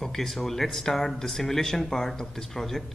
Okay, so let's start the simulation part of this project.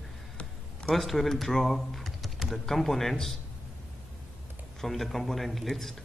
First we will drop the components from the component list.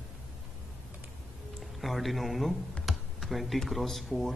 Arduino Uno 20 cross 4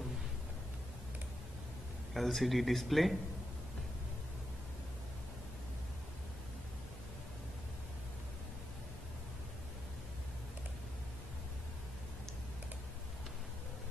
LCD display.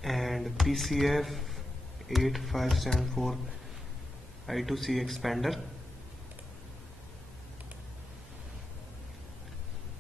and PCF 8574 I2C expander.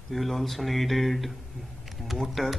We will also needed motor.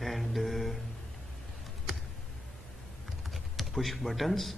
And uh, push buttons.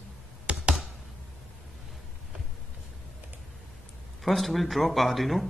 First we'll drop Arduino.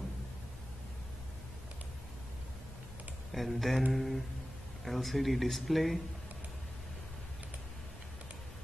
And then LCD display.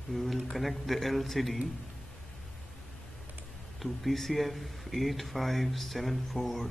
We will connect the LCD to PCF 8574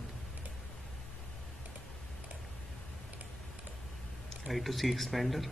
I2C expander.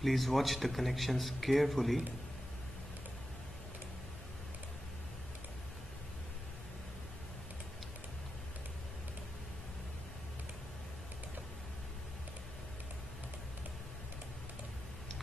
Please watch the connections carefully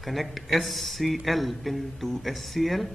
connect SCL pin to SCL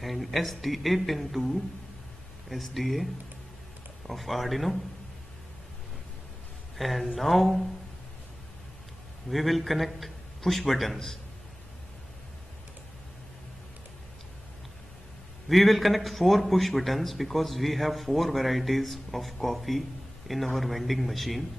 and SDA pin to SDA of Arduino. And now we will connect push buttons. We will connect four push buttons because we have four varieties of coffee in our vending machine.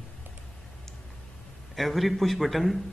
Every push button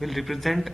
will represent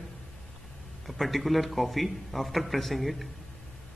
a particular coffee. After pressing it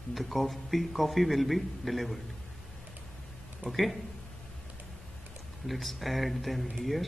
the coffee coffee will be delivered. Okay? Let's add them here.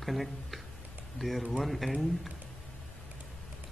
Connect their one end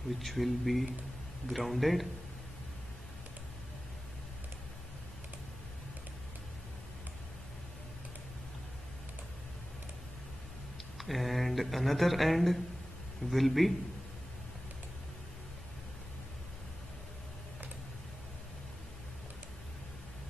which will be grounded and another end will be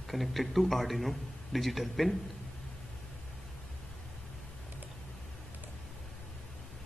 connected to Arduino digital pin.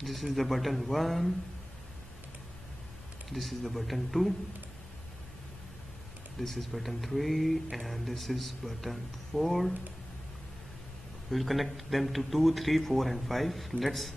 This is the button 1 this is the button 2 this is button 3 and this is button 4 we'll connect them to 2 3 4 and 5 let's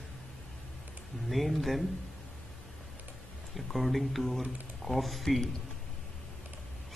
name them according to our coffee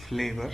flavor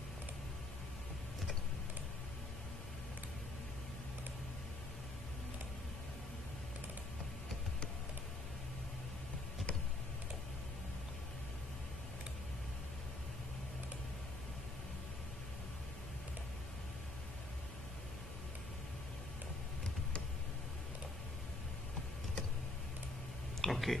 okay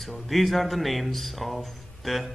so these are the names of the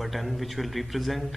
button which will represent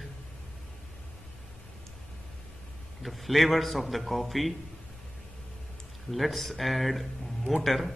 the flavors of the coffee. Let's add motor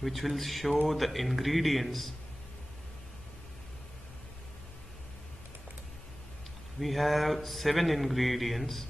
which will show the ingredients. We have seven ingredients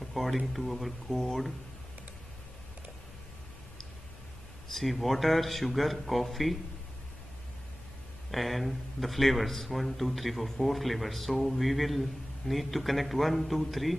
according to our code see water sugar coffee and the flavors. One two three four four flavors. So we will need to connect one two three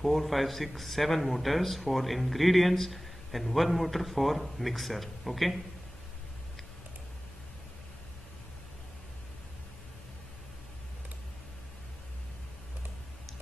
four five six seven motors for ingredients and one motor for mixer. Okay?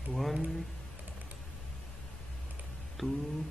One two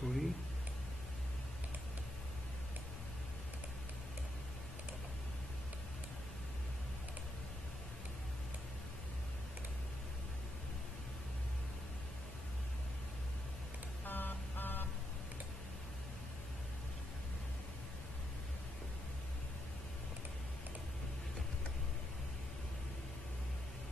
three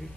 6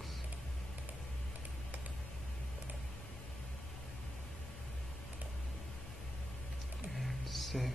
and 7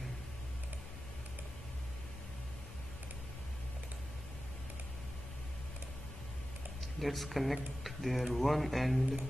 let's connect their one end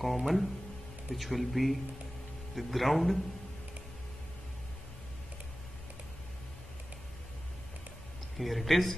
common which will be the ground. Here it is.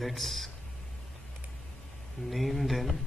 Let's name them.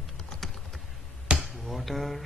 Water.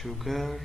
Sugar.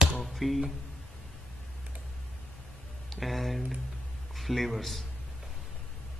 Coffee. And flavors.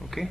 Okay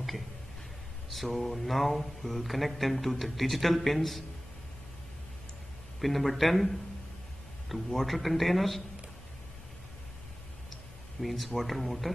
okay. So now we will connect them to the digital pins. Pin number 10 to water container means water motor.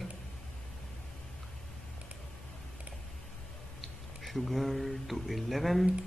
Sugar to 11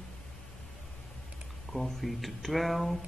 coffee to 12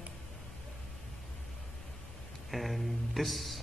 and this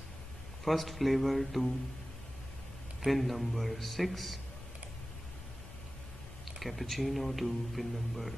first flavor to pin number 6 cappuccino to pin number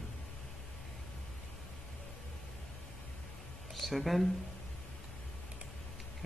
7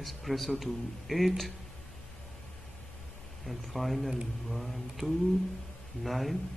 espresso to 8 and final 1 2 9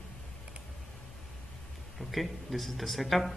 okay this is the setup.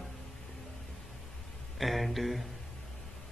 And uh,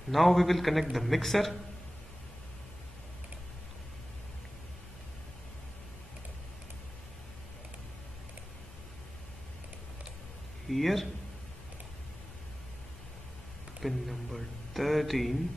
now we will connect the mixer here. Pin number 13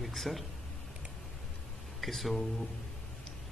mixer. Okay so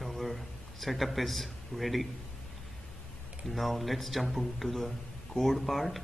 our setup is ready. Now let's jump into the code part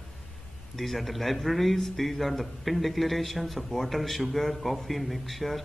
these are the libraries. These are the pin declarations of water sugar coffee mixture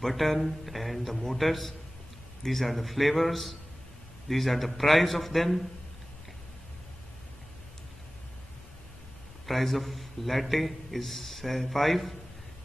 button and the motors. These are the flavors. These are the price of them. Price of latte is uh, 5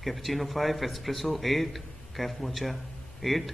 cappuccino 5 espresso 8 caf mocha 8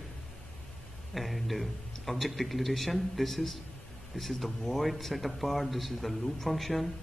and uh, object declaration. This is this is the void setup part this is the loop function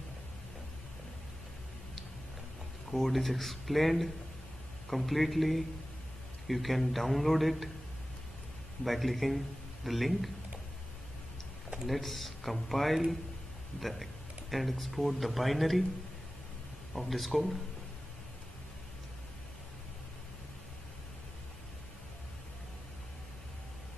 code is explained completely you can download it by clicking the link. Let's compile the and export the binary of this code.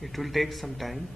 It will take some time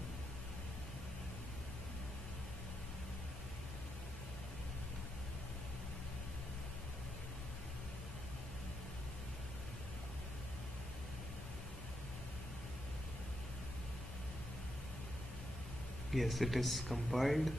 yes it is compiled.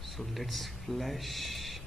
So let's flash.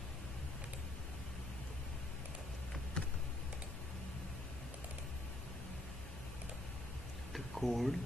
The code.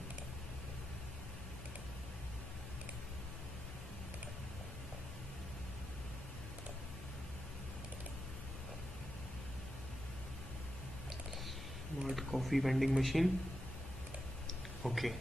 Smart coffee vending machine. Okay.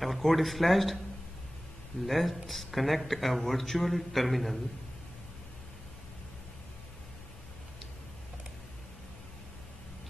Our code is flashed let's connect a virtual terminal.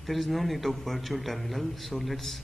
There is no need of virtual terminal so let's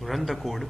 run the code.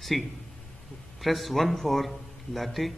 See press 1 for latte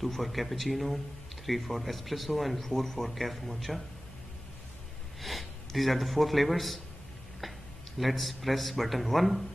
2 for cappuccino 3 for espresso and 4 for cafe mocha these are the four flavors let's press button 1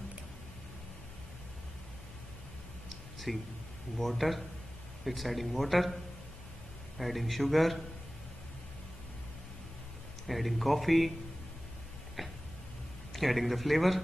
see water it's adding water adding sugar adding coffee adding the flavor.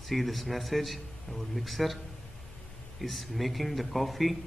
See this message our mixer is making the coffee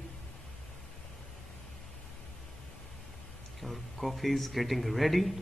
our coffee is getting ready.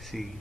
See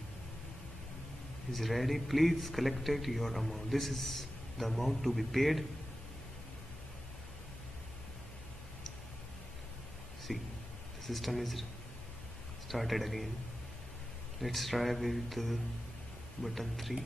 is ready. Please collect it your amount. This is the amount to be paid. See the system is started again. Let's try with the button 3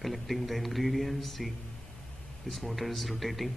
collecting the ingredients see this motor is rotating.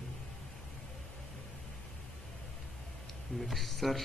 Mixer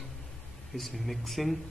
is mixing.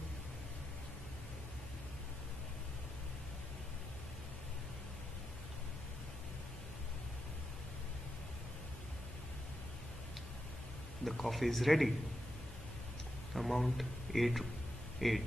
The coffee is ready. Amount 8 8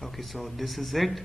okay so this is it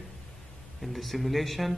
in the simulation.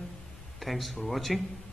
Thanks for watching